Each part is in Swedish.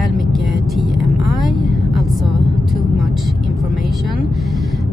väl mycket TMI, alltså too much information.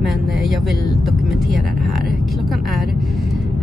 Men eh, jag vill dokumentera det här. Klockan är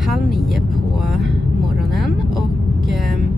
halv nio på morgonen och ehm,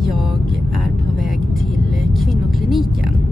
jag är på väg till kvinnokliniken.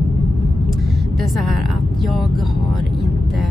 Det är så här att jag har inte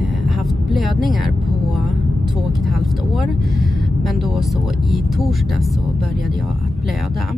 eh, haft blödningar på två och ett halvt år. Men då så i torsdag så började jag att blöda.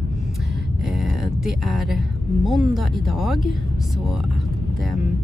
Eh, det är måndag idag så att ehm,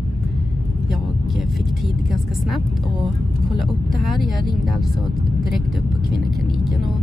jag fick tid ganska snabbt att kolla upp det här. Jag ringde alltså direkt upp på kvinnokliniken och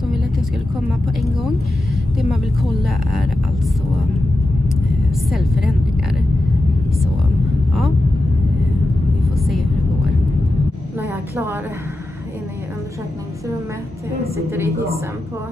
de ville att jag skulle komma på en gång. Det man vill kolla är alltså eh, cellförändringar. Så ja, eh, vi får se hur det går. När jag är klar inne i undersökningsrummet, jag sitter i hissen på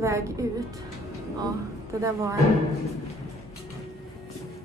väg ut. Ja, det där var en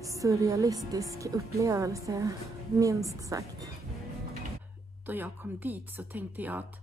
surrealistisk upplevelse, minst sagt. Då jag kom dit så tänkte jag att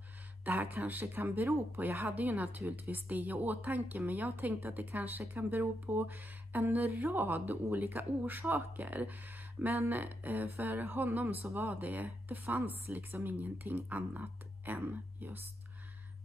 det här kanske kan bero på, jag hade ju naturligtvis det i åtanke, men jag tänkte att det kanske kan bero på en rad olika orsaker. Men eh, för honom så var det, det fanns liksom ingenting annat än just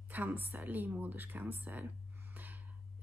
cancer, livmoderscancer.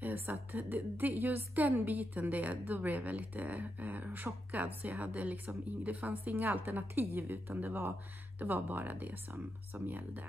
Eh, så att det, det, just den biten, det, då blev jag lite eh, chockad. Så jag hade liksom, det fanns inga alternativ utan det var, det var bara det som, som gällde.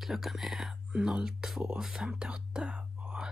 Klockan är 02.58 och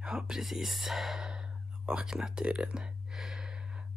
jag har precis vaknat ur en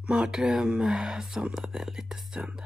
mardröm, somnade en liten stund.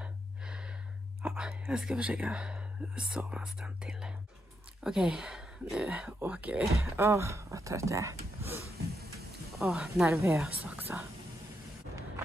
Ja, jag ska försöka sova en stund till. Okej, nu åker vi. Åh, oh, vad trött jag är. Åh, oh, nervös också.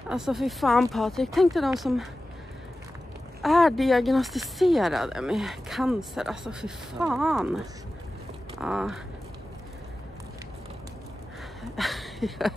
Alltså fy fan Patrik, tänk dig de som är diagnostiserade med cancer. Alltså fy fan. Ja.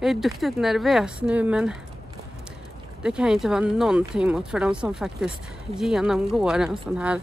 Jag är duktigt nervös nu men det kan ju inte vara någonting mot för de som faktiskt genomgår en sån här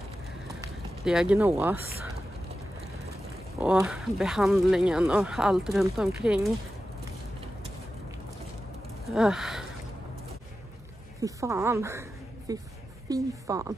diagnos och behandlingen och allt runt omkring. Uh. Fy fan. Fy, fy fan.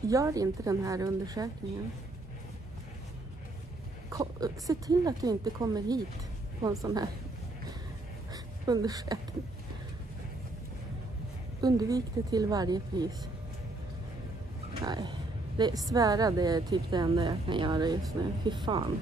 Gör inte den här undersökningen. Se till att du inte kommer hit på en sån här undersökning. Undvik det till varje pris. Nej. Det, svära det är typ det enda jag kan göra just nu. Fy fan.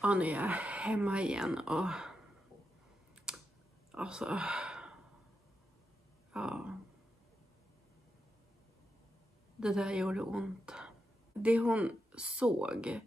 Ja, nu är jag hemma igen och... Alltså... Ja. Det där gjorde ont. Det hon såg,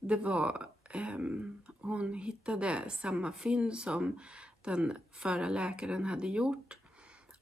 det var... Um, hon hittade samma fynd som den förra läkaren hade gjort.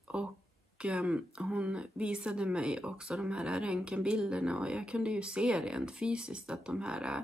Och Ehm, hon visade mig också de här röntgenbilderna och jag kunde ju se rent fysiskt att de här äh,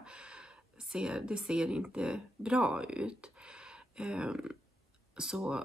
ser, det ser inte bra ut. Ehm, så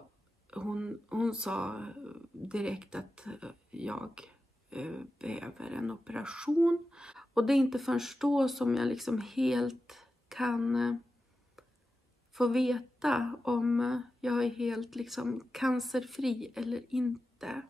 hon, hon sa direkt att jag äh, behöver en operation. Och det är inte förrän då som jag liksom helt kan äh, få veta om jag är helt liksom cancerfri eller inte.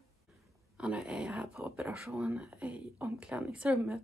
Ja, nu är jag här på operation i omklädningsrummet.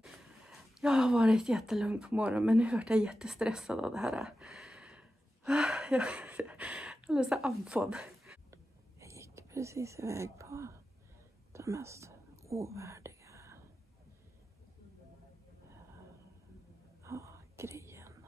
Jag har varit jättelugn på morgonen men nu vart jag jättestressad av det här. Jag är alldeles andfådd. Jag gick precis iväg på de mest ovärdiga ja, grejen.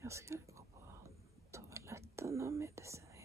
Jag skulle gå på toaletten och medicinera.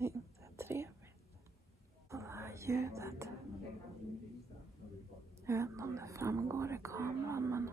Inte trevligt. Och ah, det här ljudet. Jag vet inte om det framgår i kameran men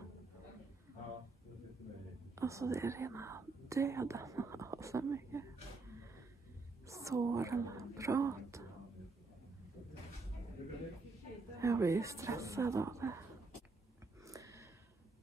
alltså det är rena döden av så alltså, mycket sorlprat. Jag blir stressad av det.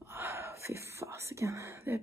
Ah, fy fasiken, jag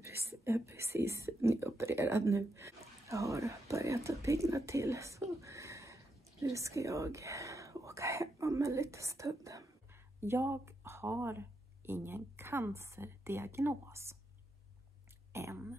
är precis nyopererad nu. Jag har börjat att pigna till så nu ska jag åka hem om en liten stund. Jag har ingen cancerdiagnos än.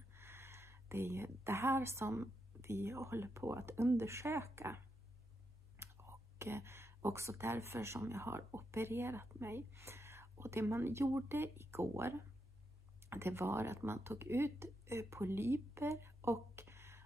Det är ju det här som vi håller på att undersöka. Och eh, också därför som jag har opererat mig. Och det man gjorde igår, det var att man tog ut eh, polyper och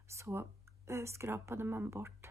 så eh, skrapade man bort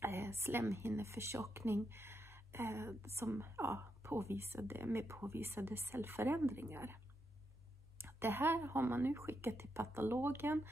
eh, slemhinneförtjockning eh, som ja, påvisade, med påvisade cellförändringar. Det här har man nu skickat till patologen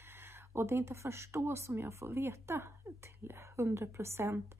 och det är inte först då som jag får veta till 100 procent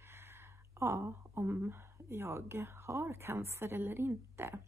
ja, om jag har cancer eller inte.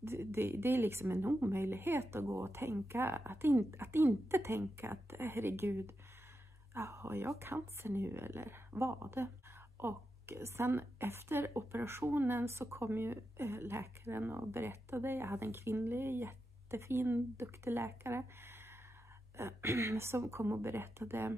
Det, det, det, är liksom en omöjlighet att gå och tänka, att, in, att inte tänka att eh, herregud, har jag cancer nu eller vad? Och sen efter operationen så kom ju eh, läkaren och berättade, jag hade en kvinnlig jättefin, duktig läkare eh, som kom och berättade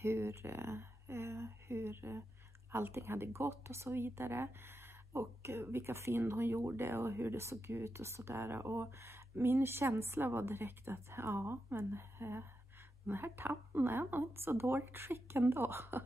hur, eh, hur allting hade gått och så vidare. Och vilka fynd hon gjorde och hur det såg ut och sådär. Och min känsla var direkt att ja, men den här tanden är nog inte så dåligt skick ändå.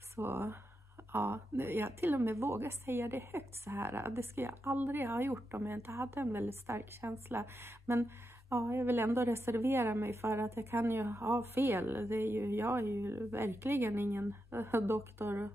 Så ja, jag till och med vågar säga det högt så här. Det skulle jag aldrig ha gjort om jag inte hade en väldigt stark känsla. Men ja, jag vill ändå reservera mig för att jag kan ju ha fel. Det är ju, jag är ju verkligen ingen doktor.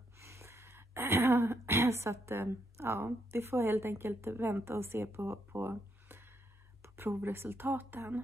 Så att eh, ja, vi får helt enkelt vänta och se på, på, på provresultaten.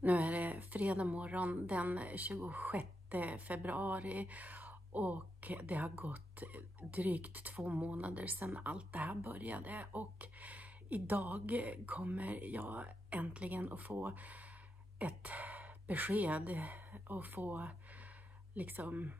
Nu är det fredag morgon den 26 februari och det har gått drygt två månader sedan allt det här började och idag kommer jag äntligen att få ett besked och få liksom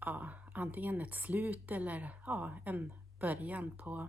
ja, antingen ett slut eller ja, en början på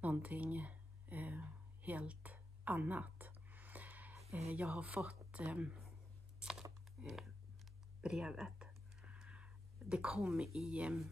någonting eh, helt annat. Eh, jag har fått eh, brevet det kom i ehm,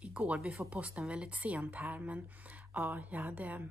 igår. Vi får posten väldigt sent här men ja, jag hade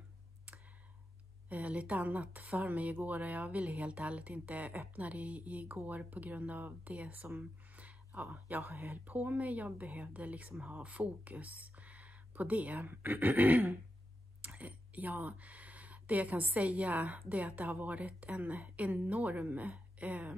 eh, lite annat för mig igår och jag ville helt ärligt inte öppna det igår på grund av det som ja, jag höll på med. Jag behövde liksom ha fokus på det. Eh, jag det jag kan säga det är att det har varit en enorm eh,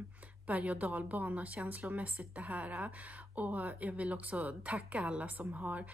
berg och dalbana känslomässigt det här. Och jag vill också tacka alla som har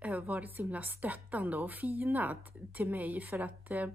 eh, varit så himla stöttande och fina till mig för att eh,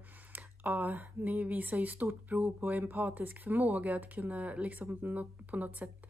ja, ni visar ju stort prov på empatisk förmåga att kunna liksom på något sätt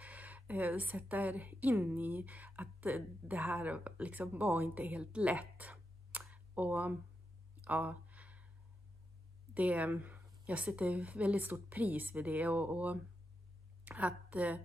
eh, sätta er in i att det här liksom var inte helt lätt. Och ja, det, jag sätter väldigt stort pris vid det och, och att eh,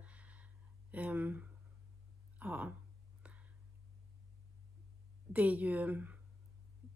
um, ja, det är ju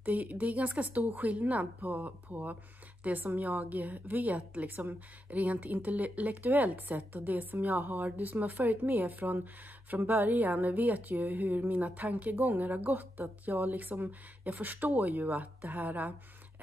det, det, är ganska stor skillnad på, på det som jag vet liksom rent intellektuellt sett och det som jag har, du som har följt med från, från början vet ju hur mina tankegångar har gått. Att jag liksom, jag förstår ju att det här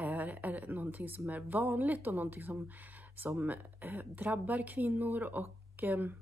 är, är någonting som är vanligt och någonting som, som eh, drabbar kvinnor och ehm,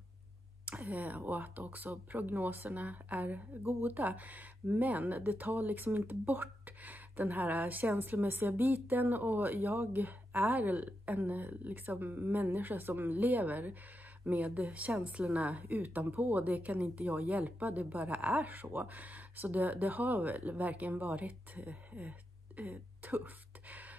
eh, och att också prognoserna är goda. Men det tar liksom inte bort den här känslomässiga biten och jag är en liksom, människa som lever med känslorna utanpå. Det kan inte jag hjälpa, det bara är så. Så det, det har verkligen varit eh, Eh, tufft.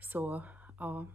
Så ja,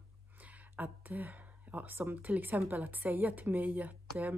att, eh, ja, som till exempel att säga till mig att eh,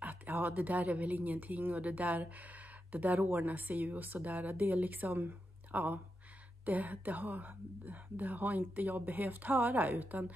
att ja, det där är väl ingenting och det där, det där ordnar sig ju och sådär. Det är liksom, ja, det, det, har, det har inte jag behövt höra utan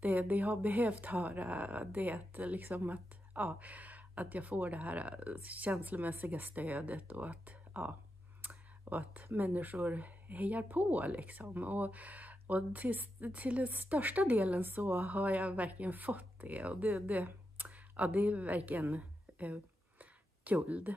det, det jag har behövt höra det är att, liksom att, ja, att jag får det här eh, känslomässiga stödet och att, ja, och att människor hejar på liksom. Och, och till, till den största delen så har jag verkligen fått det och det, det ja, det är verkligen eh, guld.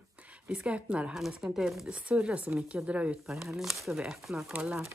Vi ska öppna det här. Nu ska inte surra så mycket och dra ut på det här. Nu ska vi öppna och kolla.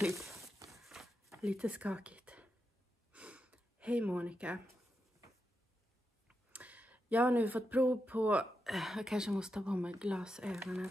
Lite, lite skakigt. Hej Monica. Jag har nu fått prov på... Eh, jag kanske måste ta på mig glasögonen.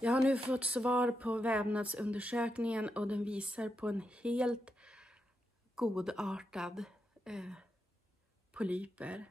Jag har nu fått svar på vävnadsundersökningen och den visar på en helt godartad eh, polyper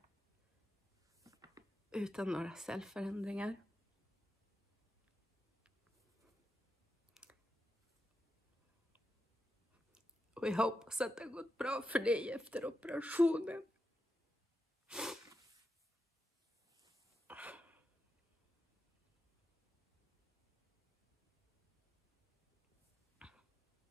utan några cellförändringar. Och jag hoppas att det har gått bra för dig efter operationen.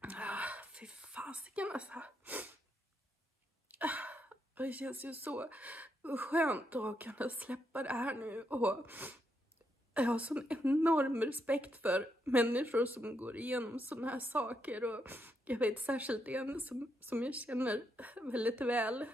Ah, fy fasiken alltså. Ah, det känns ju så skönt att kunna släppa det här nu och jag har sån enorm respekt för människor som går igenom såna här saker och jag vet särskilt en som, som jag känner väldigt väl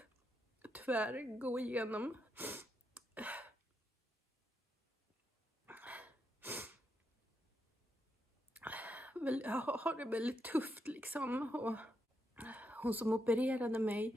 tyvärr gå igenom jag har det väldigt tufft liksom. Och hon som opererade mig,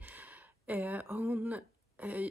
eh, hon eh,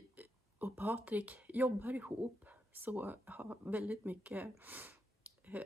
och Patrik jobbar ihop så har väldigt mycket eh,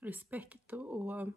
respekt och, och,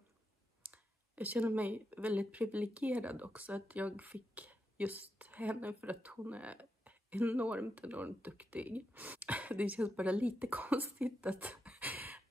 jag känner mig väldigt privilegierad också att jag fick just henne för att hon är enormt, enormt duktig. Det känns bara lite konstigt att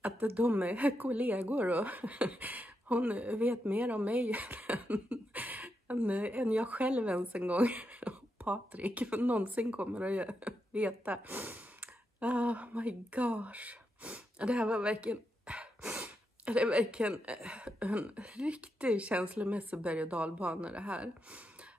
att de är kollegor och hon vet mer om mig än, än jag själv ens en gång. Patrik någonsin kommer att veta. Oh my gosh. Det här var verkligen, det är verkligen en riktig känslomässig berg och dalbana det här.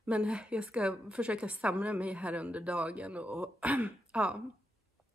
Men jag ska försöka samla mig här under dagen och ja,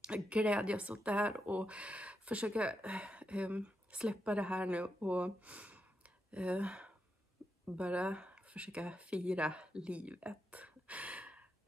glädjas åt det här och försöka eh, släppa det här nu och eh, bara försöka fira livet.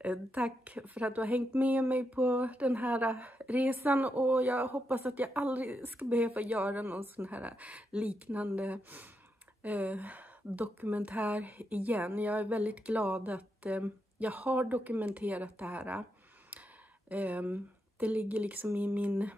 Eh, tack för att du har hängt med mig på den här resan och jag hoppas att jag aldrig ska behöva göra någon sån här liknande eh, dokumentär igen. Jag är väldigt glad att eh, jag har dokumenterat det här. Eh, det ligger liksom i min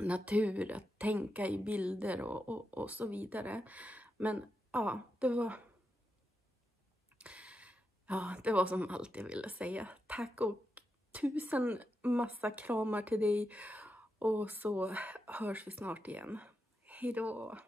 natur, att tänka i bilder och, och, och så vidare. Men ja, det var... Ja, det var som allt jag ville säga. Tack och tusen massa kramar till dig och så hörs vi snart igen. Hejdå!